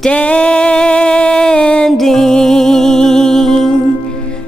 standing,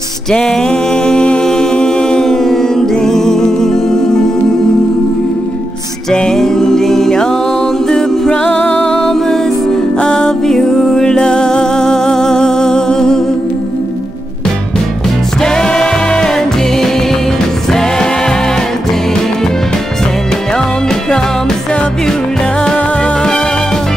standing, standing on.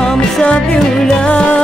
promise of your love